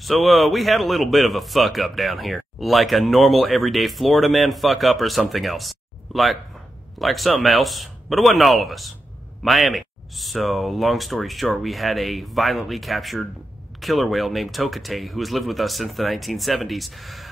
So, uh, we had a little bit of a fuck up down here. Like a normal everyday Florida man fuck up or something else. Like, like something else. But it wasn't all of us. Miami. So, long story short, we had a violently captured killer whale named Tokitae who has lived with us since the 1970s.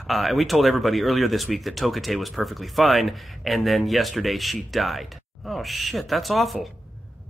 Uh, and we told everybody earlier this week that Tokitae was perfectly fine, and then yesterday she died. Oh shit, that's awful.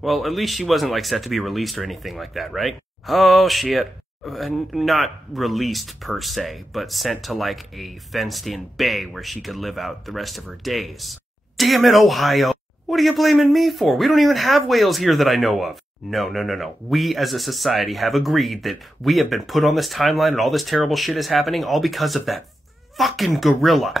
Well, at least she wasn't like set to be released or anything like that, right? Oh shit. Uh, not released per se, but sent to like a fenced in bay where she could live out the rest of her days. Damn it, Ohio! What are you blaming me for? We don't even have whales here that I know of. No, no, no, no. We as a society have agreed that we have been put on this timeline and all this terrible shit is happening all because of that fucking gorilla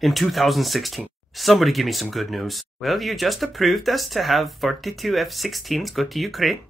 in 2016. Somebody give me some good news. Well, you just approved us to have 42 F-16s go to Ukraine.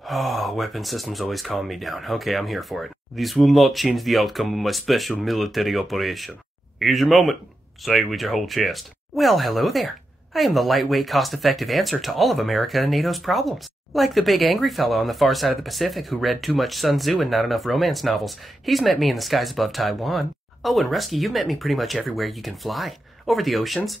Oh, weapon systems always calm me down. Okay, I'm here for it. This will not change the outcome of my special military operation. Here's your moment. Say it with your whole chest. Well, hello there. I am the lightweight, cost-effective answer to all of America and NATO's problems. Like the big angry fellow on the far side of the Pacific who read too much Sun Tzu and not enough romance novels. He's met me in the skies above Taiwan. Oh, and Rusky, you've met me pretty much everywhere you can fly. Over the oceans,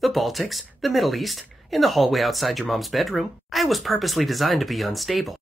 the Baltics, the Middle East, in the hallway outside your mom's bedroom. I was purposely designed to be unstable.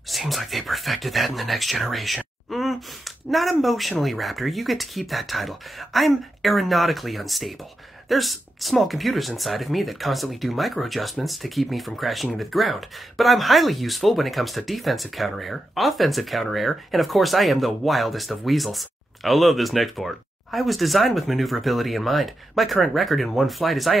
Seems like they perfected that in the next generation. Mm, not emotionally, Raptor. You get to keep that title. I'm aeronautically unstable. There's small computers inside of me that constantly do micro adjustments to keep me from crashing into the ground. But I'm highly useful when it comes to defensive counter air, offensive counter air, and of course I am the wildest of weasels. I love this next part. I was designed with maneuverability in mind. My current record in one flight is I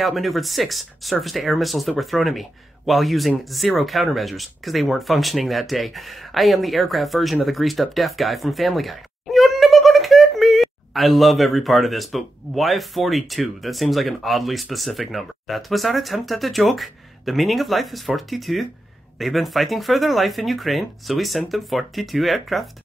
outmaneuvered six surface to air missiles that were thrown at me while using zero countermeasures because they weren't functioning that day. I am the aircraft version of the greased up deaf guy from Family Guy. You're never gonna kick me! I love every part of this, but why 42? That seems like an oddly specific number. That was our attempt at a joke. The meaning of life is 42. They've been fighting for their life in Ukraine, so we sent them 42 aircraft.